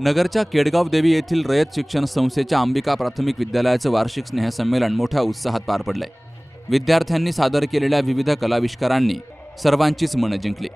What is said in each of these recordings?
नगरच्या केडगाव देवी येथील रयत शिक्षण संस्थेच्या अंबिका प्राथमिक विद्यालयाचं वार्षिक स्नेहसंमेलन मोठ्या उत्साहात पार पडलंय. विद्यार्थ्यांनी सादर केलेल्या विविध कलाविष्कारांनी सर्वांचीच मनं जिंकली.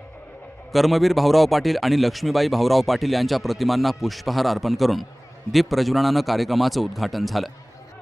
कर्मवीर भाऊराव पाटील आणि लक्ष्मीबाई भाऊराव पाटील यांच्या प्रतिमांना पुष्पहार अर्पण करून दीप प्रज्वलनानं कार्यक्रमाचं उद्घाटन झालं.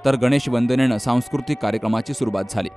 तर गणेश वंदनेनं सांस्कृतिक कार्यक्रमाची सुरुवात झाली.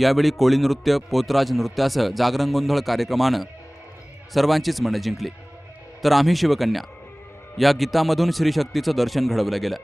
यावेळी कोळी नृत्य पोतराज नृत्यासह जागरण गोंधळ कार्यक्रमानं सर्वांचीच मनं जिंकली. तर आम्ही शिवकन्या या गीतामधून श्रीशक्तीचं दर्शन घडवलं गेलं.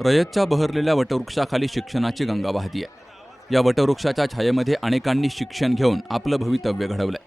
रयतच्या बहरलेल्या वटवृक्षाखाली शिक्षणाची गंगा वाहती आहे या वटवृक्षाच्या छायेमध्ये अनेकांनी शिक्षण घेऊन आपलं भवितव्य घडवलंय.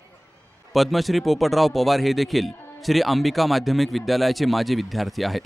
पद्मश्री पोपटराव पवार हे देखील श्री अंबिका माध्यमिक विद्यालयाचे माजी विद्यार्थी आहेत.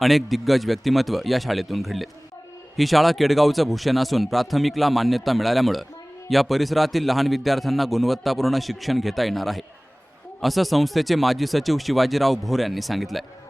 अनेक दिग्गज व्यक्तिमत्व या शाळेतून घडलेत. ही शाळा केडगावचं भूषण असून प्राथमिकला मान्यता मिळाल्यामुळं या परिसरातील लहान विद्यार्थ्यांना गुणवत्तापूर्ण शिक्षण घेता येणार आहे. असं संस्थेचे माजी सचिव शिवाजीराव भोर यांनी सांगितलंय.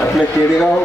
आपलं केडगाव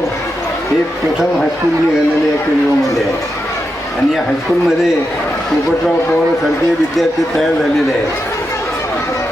हे प्रथम हायस्कूल निघालेले आहे केडगावमध्ये आहे. आणि या हायस्कूलमध्ये पोपटराव पवारसारखे विद्यार्थी तयार झालेले आहेत.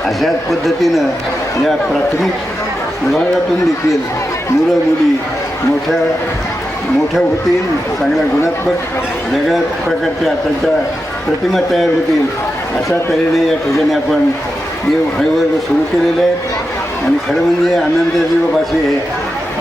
अशाच पद्धतीनं या प्राथमिक विभागातून देखील मुलं मुली मोठ्या मोठ्या होतील चांगल्या गुणात्मक वेगळ्या प्रकारच्या त्यांच्या प्रतिमा तयार होतील अशा तऱ्हेने या ठिकाणी आपण हे वर्ग सुरू केलेले आहेत. आणि खरं म्हणजे आनंदाची बाब आहे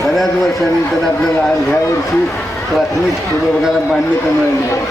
बऱ्याच वर्षानंतर आपल्याला आज ह्या वर्षी प्राथमिक विभागाला मान्यता मिळाली आहे.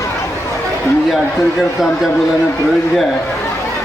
तुम्ही जे अडचण करता आमच्या मुलांना प्रवेश घ्या.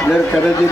जर कदाचित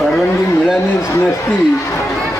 परवानगी मिळालीच नसती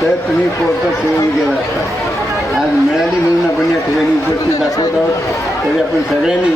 तर तुम्ही कोर्टात सेवन गेला असता. आज मिळाली म्हणून आपण या ठिकाणी उपस्थित दाखवत आहोत. तरी आपण सगळ्यांनी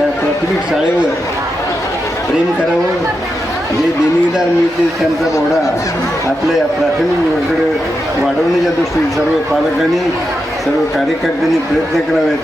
या प्राथमिक शाळेवर प्रेम करावं. जे देणगीदार मिळतील त्यांचा बोडा आपल्या या प्राथमिक वर्गाकडे वाढवण्याच्या दृष्टीने सर्व पालकांनी सर्व कार्यकर्त्यांनी प्रयत्न करावेत.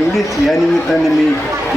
एवढीच या निमित्ताने मी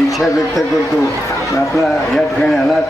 इच्छा व्यक्त करतो. आपला या ठिकाणी आलात.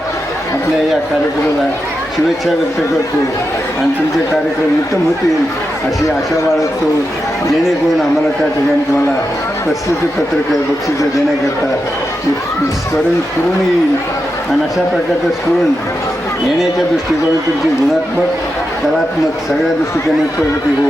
आपल्या या कार्यक्रमाला शुभेच्छा व्यक्त करतो. आणि तुमचे कार्यक्रम उत्तम होतील अशी आशा बाळगतो. जेणेकरून आम्हाला त्या ठिकाणी तुम्हाला प्रस्तुतीपत्रकं बक्षिसं देण्याकरता स्मरण करून येईल. आणि अशा प्रकारचं स्मरण येण्याच्या दृष्टिकोनातून तुमची गुणात्मक कलात्मक सगळ्या दृष्टिकोनात प्रगती हो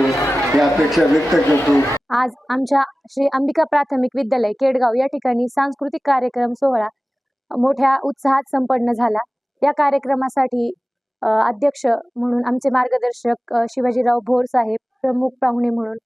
ही अपेक्षा व्यक्त करतो. आज आमच्या श्री अंबिका प्राथमिक विद्यालय केडगाव या ठिकाणी सांस्कृतिक कार्यक्रम सोहळा मोठ्या उत्साहात संपन्न झाला. या कार्यक्रमासाठी अध्यक्ष म्हणून आमचे मार्गदर्शक शिवाजीराव भोर साहेब प्रमुख पाहुणे म्हणून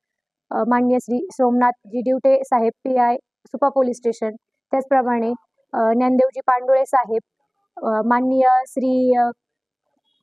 मान्य श्री सोमनाथजी डिवटे साहेब P I Supa police station त्याचप्रमाणे ज्ञानदेवजी पांडुळे साहेब माननीय श्री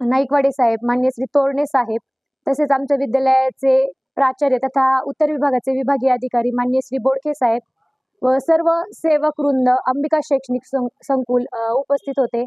नाईकवाडे साहेब मान्य श्री तोरणे साहेब तसेच आमच्या विद्यालयाचे प्राचार्य तथा उत्तर विभागाचे विभागीय अधिकारी मान्य श्री बोडखे साहेब व सर्व सेवक वृंद अंबिका शैक्षणिक सं- संकुल उपस्थित होते.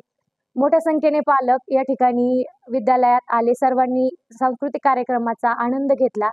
मोठ्या संख्येने पालक या ठिकाणी विद्यालयात आले. सर्वांनी सांस्कृतिक कार्यक्रमाचा आनंद घेतला.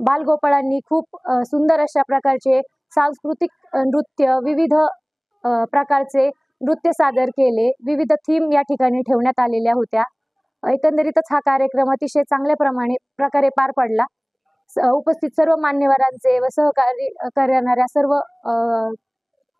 बालगोपाळांनी खूप सुंदर अशा प्रकारचे सांस्कृतिक नृत्य विविध प्रकारचे नृत्य सादर केले. विविध थीम या ठिकाणी ठेवण्यात आलेल्या होत्या. एकंदरीतच हा कार्यक्रम अतिशय चांगल्या प्रमाणे प्रकारे पार पडला. उपस्थित सर्व मान्यवरांचे व सहकार्य करणाऱ्या सर्व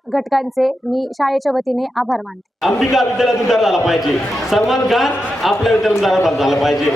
घटकांचे मी शाळेच्या वतीने आभार मानते. अंबिका विद्यालयातून तयार झाला पाहिजे. सलमान खान आपल्या विद्यालयातून झाला पाहिजे.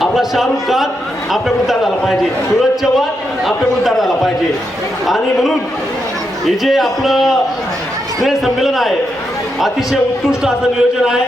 आपला शाहरुख खान आपल्या तयार झाला पाहिजे. सूरज चव्हाण आपल्या तयार झाला पाहिजे. आणि म्हणून हे जे आपलं स्नेह संमेलन आहे अतिशय उत्कृष्ट असं नियोजन आहे.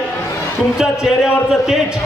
तुमच्या चेहऱ्यावरचं तेज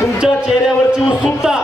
तुमच्या चेहऱ्यावरची उत्सुकता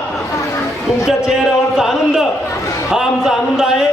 तुमच्या चेहऱ्यावरचा आनंद हा आमचा आनंद आहे.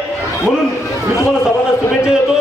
म्हणून मी तुम्हाला सर्वांना शुभेच्छा देतो.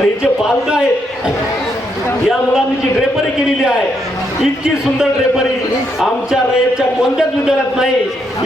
हे जे पालक आहेत या मुलांनी जी ड्रेपरी केलेली आहे इतकी सुंदर ड्रेपरी आमच्या रयतच्या कोणत्याच विद्यालयात नाही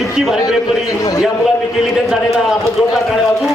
इतकी भारी ड्रेपरी या मुलांनी केली. त्यांच्या आपण जोरदार टाळ्या वाजू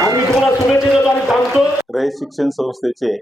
आणि मी तुम्हाला शुभेच्छा देतो आणि सांगतो रयत शिक्षण संस्थेचे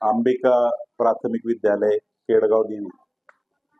अंबिका प्राथमिक विद्यालय केडगाव देवी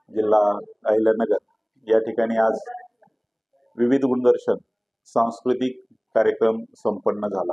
जिल्हा अहिल्यानगर. या ठिकाणी आज विविध गुणदर्शन सांस्कृतिक कार्यक्रम संपन्न झाला.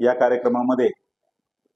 या कार्यक्रमामध्ये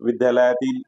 विद्यालयातील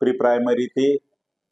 प्री प्रायमरी ते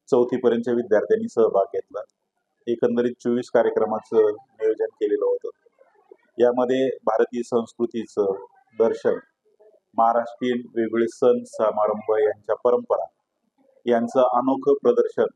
चौथीपर्यंतच्या विद्यार्थ्यांनी सहभाग घेतला. एकंदरीत चोवीस कार्यक्रमाचं नियोजन केलेलं होतं. यामध्ये भारतीय संस्कृतीचं दर्शन महाराष्ट्रीयन वेगवेगळे सण समारंभ यांच्या परंपरा यांचं अनोखं प्रदर्शन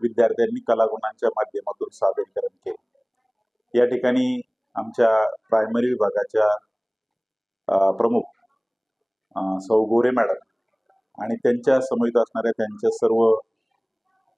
विद्यार्थ्यांनी कलागुणांच्या माध्यमातून सादरीकरण केले. या ठिकाणी आमच्या प्रायमरी विभागाच्या प्रमुख सौ गोरे मॅडम आणि त्यांच्या समवेत असणाऱ्या त्यांच्या सर्व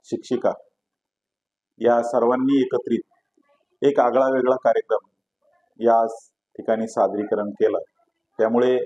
शिक्षिका या सर्वांनी एकत्रित एक आगळा वेगळा कार्यक्रम या ठिकाणी सादरीकरण केलं. त्यामुळे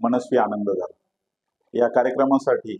मनस्वी आनंद झाला. या कार्यक्रमासाठी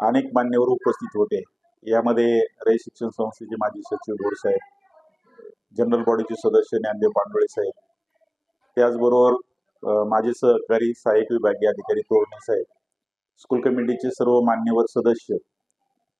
अनेक मान्यवर उपस्थित होते. यामध्ये रे शिक्षण संस्थेचे माजी सचिव गोडसाहेब जनरल बॉडीचे सदस्य ज्ञानदेव पांडोळे साहेब त्याचबरोबर माझे सहकारी सहाय्यक विभागीय अधिकारी तोरणे साहेब स्कूल कमिटीचे सर्व मान्यवर सदस्य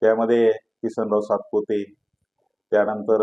त्यामध्ये किसनराव सातपोते त्यानंतर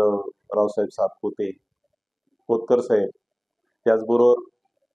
रावसाहेब सातपुते कोतकर साहेब त्याचबरोबर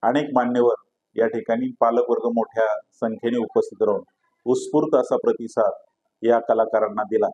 अनेक मान्यवर या ठिकाणी पालकवर्ग मोठ्या संख्येने उपस्थित राहून उत्स्फूर्त असा प्रतिसाद या कलाकारांना दिला.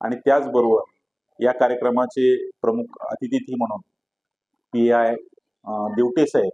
आणि त्याचबरोबर या कार्यक्रमाचे प्रमुख अतिथी म्हणून पी आय दिवटे साहेब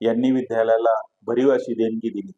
यांनी विद्यालयाला भरीव अशी देणगी दिली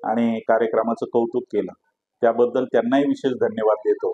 आणि कार्यक्रमाचं कौतुक केलं. त्याबद्दल त्यांनाही विशेष धन्यवाद देतो.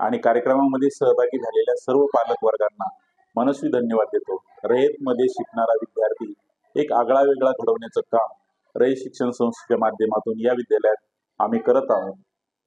आणि कार्यक्रमामध्ये सहभागी झालेल्या सर्व पालक वर्गांना मनस्वी धन्यवाद देतो. रयतमध्ये शिकणारा विद्यार्थी एक आगळा वेगळा घडवण्याचं काम रयत शिक्षण संस्थेच्या माध्यमातून या विद्यालयात आम्ही करत आहोत.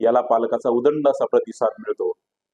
याला पालकाचा उदंड असा प्रतिसाद मिळतो.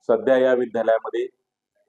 सध्या या विद्यालयामध्ये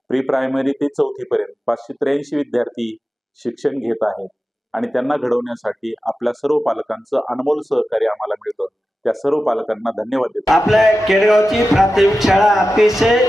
प्री प्रायमरी ते चौथीपर्यंत पाचशे त्र्याऐंशी विद्यार्थी शिक्षण घेत आहेत. आणि त्यांना घडवण्यासाठी आपल्या सर्व पालकांचं अनमोल सहकार्य आम्हाला मिळतं. त्या सर्व पालकांना धन्यवाद देतो. आपल्या केडगावची प्राथमिक शाळा अतिशय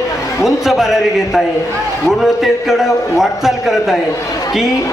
उंच भरारी घेत आहे. गुणवत्तेकडं वाटचाल करत आहे की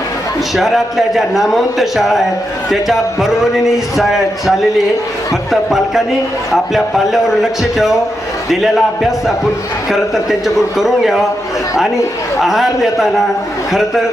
शहरातल्या ज्या नामवंत शाळा आहेत त्याच्या बरोबरीने चा- चाललेली आहे. फक्त पालकांनी आपल्या पाल्यावर लक्ष ठेवावं. दिलेला अभ्यास आपण खरं तर त्यांच्याकडून करून घ्यावा. आणि आहार देताना खरं तर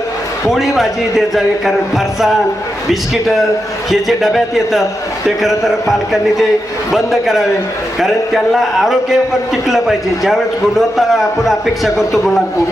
पोळी भाजी देत जावी कारण फरसाण बिस्किटं हे जे डब्यात येतात ते खरं तर पालकांनी ते बंद करावे. कारण त्यांना आरोग्य पण टिकलं पाहिजे. ज्यावेळेस गुणवत्ता आपण अपेक्षा करतो मुलांकडून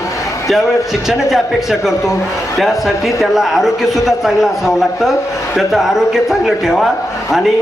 त्यावेळेस शिक्षणाची अपेक्षा करतो त्यासाठी त्याला आरोग्यसुद्धा चांगलं असावं लागतं. त्याचं आरोग्य चांगलं ठेवा आणि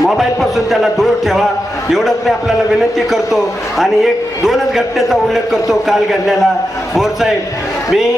मोबाईलपासून त्याला दूर ठेवा. एवढंच मी आपल्याला विनंती करतो आणि एक दोनच घटनेचा उल्लेख करतो काल घडलेला. बोरसाहेब मी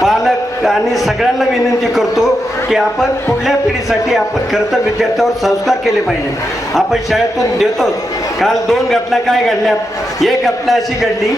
पालक आणि सगळ्यांना विनंती करतो की आपण पुढल्या पिढीसाठी आपण खरं तर विद्यार्थ्यावर संस्कार केले पाहिजे. आपण शाळेतून देतोच. काल दोन घटना काय घडल्यात एक घटना अशी घडली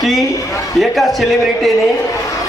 की एका सेलिब्रिटीने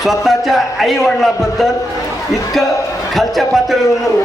स्वतःच्या आईवडिलाबद्दल इतकं खालच्या पातळीवरून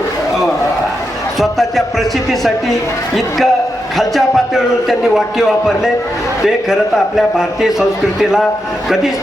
स्वतःच्या प्रसिद्धीसाठी इतकं खालच्या पातळीवर त्यांनी वाक्य वापरले. ते खरं तर आपल्या भारतीय संस्कृतीला कधीच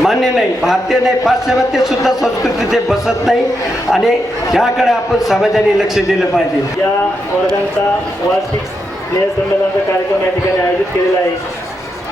मान्य नाही. भारतीय नाही पाश्चिमात्य सुद्धा संस्कृती ते बसत नाही. आणि ह्याकडे आपण समाजाने लक्ष दिलं पाहिजे. या वर्गांचा वार्षिक स्नेहसंमेलनाचा कार्यक्रम या ठिकाणी आयोजित केलेला आहे.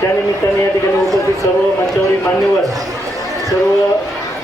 त्यानिमित्ताने या ठिकाणी उपस्थित सर्व मंचावरील मान्यवर सर्व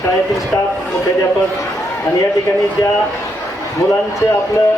शाळेतील स्टाफ मुख्याध्यापक आणि या ठिकाणी ज्या मुलांचं आपलं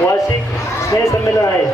वार्षिक स्नेहसंमेलन आहे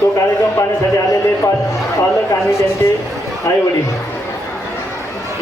तो कार्यक्रम पाहण्यासाठी आलेले पा पालक आणि त्यांचे आईवडील.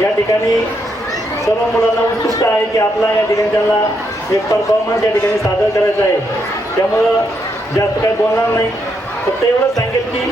या ठिकाणी सर्व मुलांना उत्सुकता आहे की आपला या ठिकाणी त्यांना एक परफॉर्मन्स या ठिकाणी सादर करायचा आहे. त्यामुळं जास्त काही बोलणार नाही. फक्त एवढंच सांगेल की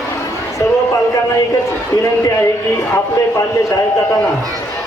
सर्व पालकांना एकच विनंती आहे की आपले पाल्य शाळेत जाताना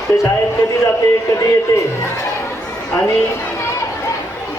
ते शाळेत कधी जाते कधी येते आणि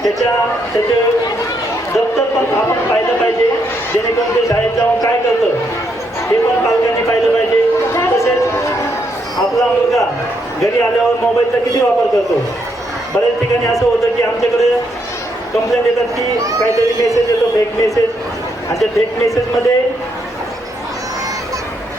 त्याच्या त्याचे दप्तर पण आपण पाहिलं पाहिजे. जेणेकरून ते शाळेत जाऊन काय करतं हे पण पालकांनी पाहिलं पाहिजे. तसेच आपला मुलगा घरी आल्यावर मोबाईलचा किती वापर करतो? बऱ्याच ठिकाणी असं होतं की आमच्याकडे कंप्लेंट येतात की काहीतरी मेसेज येतो फेक मेसेज आणि त्या फेक मेसेजमध्ये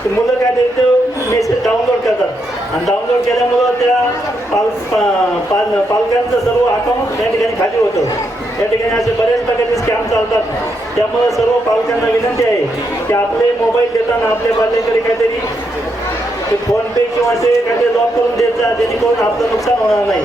मुलं काय ते मेसेज डाउनलोड करतात. आणि डाउनलोड केल्यामुळं त्या पाल पा- पाल पालकांचं सर्व अकाउंट त्या ठिकाणी खाली होतं. या ठिकाणी असे बरेच प्रकारचे स्कॅम चालतात. त्यामुळं सर्व पालकांना विनंती आहे की आपले मोबाईल देताना आपल्या पाल्याकडे काहीतरी ते फोनपे किंवा ते काहीतरी लॉक करून द्यायचा जेणेकरून आपलं नुकसान होणार नाही.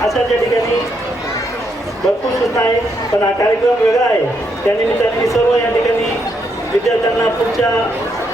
अशा त्या ठिकाणी भरपूर सूचना आहे. पण हा कार्यक्रम वेगळा आहे. त्यानिमित्ताने मी सर्व या ठिकाणी विद्यार्थ्यांना पुढच्या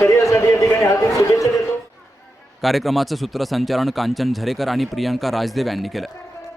करिअरसाठी या ठिकाणी हार्दिक शुभेच्छा देतो. कार्यक्रमाचं सूत्रसंचालन कांचन झरेकर आणि प्रियंका राजदेव यांनी केलं.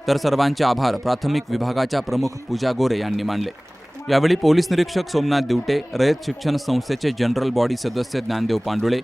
तर सर्वांचे आभार. प्राथमिक विभागाच्या प्रमुख पूजा गोरे यांनी मानले. यावेळी पोलीस निरीक्षक सोमनाथ दिवटे रयत शिक्षण संस्थेचे जनरल बॉडी सदस्य ज्ञानदेव पांडुळे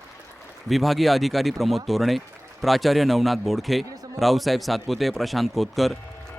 विभागीय अधिकारी प्रमोद तोरणे प्राचार्य नवनाथ बोडखे रावसाहेब सातपुते प्रशांत कोतकर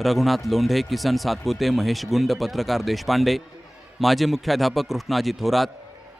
रघुनाथ लोंढे किसन सातपुते महेश गुंड पत्रकार देशपांडे माजी मुख्याध्यापक कृष्णाजी थोरात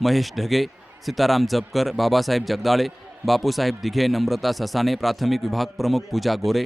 महेश ढगे सीताराम जपकर बाबासाहेब जगदाळे बापूसाहेब दिघे नम्रता ससाने प्राथमिक विभाग प्रमुख पूजा गोरे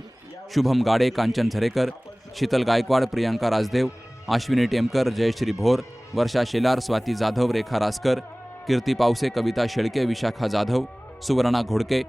शुभम गाडे कांचन झरेकर शीतल गायकवाड प्रियांका राजदेव आश्विनी टेमकर जयश्री भोर वर्षा शेलार स्वाती जाधव रेखा रासकर कीर्ती पावसे कविता शेळके विशाखा जाधव सुवर्णा घोडके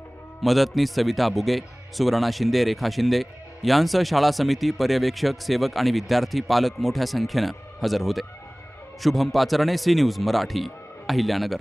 मदतनीस सविता बुगे सुवर्णा शिंदे रेखा शिंदे यांसह शाळा समिती पर्यवेक्षक सेवक आणि विद्यार्थी पालक मोठ्या संख्येनं हजर होते. Shubham Pacharne C news Marathi Ahilyanagar.